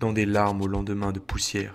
dans des larmes au lendemain de poussière,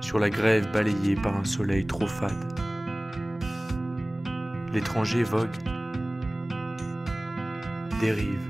sur la grève balayée par un soleil trop fade. L'étranger vogue, dérive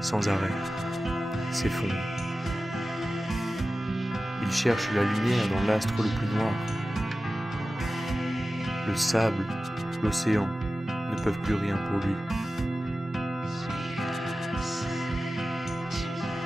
sans arrêt, s'effondre. Il cherche la lumière dans l'astre le plus noir. Le sable, l'océan ne peuvent plus rien pour lui.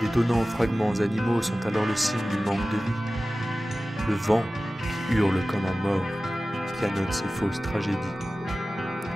D'étonnants fragments animaux sont alors le signe du manque de vie. Le vent qui hurle comme un mort, qui annote ses fausses tragédies.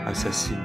Assassine,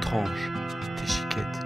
tranche, déchiquette,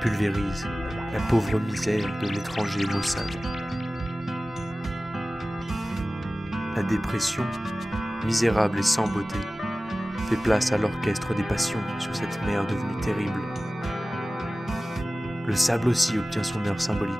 pulvérise la pauvre misère de l'étranger maussade. La dépression, misérable et sans beauté, fait place à l'orchestre des passions sur cette mer devenue terrible. Le sable aussi obtient son heure symbolique,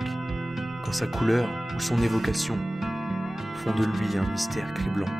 quand sa couleur ou son évocation font de lui un mystère criblant,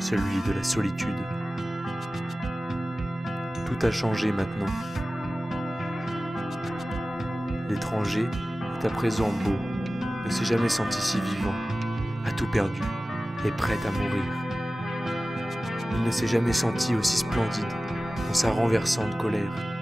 celui de la solitude. Tout a changé maintenant. L'étranger est à présent beau, ne s'est jamais senti si vivant, a tout perdu, est prêt à mourir. Il ne s'est jamais senti aussi splendide dans sa renversante colère,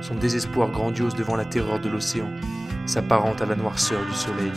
son désespoir grandiose devant la terreur de l'océan, s'apparente à la noirceur du soleil.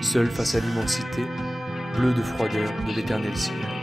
Seul face à l'immensité, bleu de froideur de l'éternel ciel.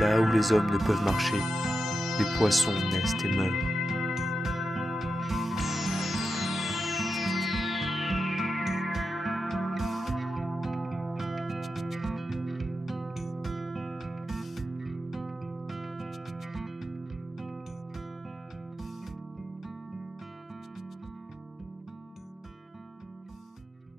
Là où les hommes ne peuvent marcher, les poissons naissent et meurent.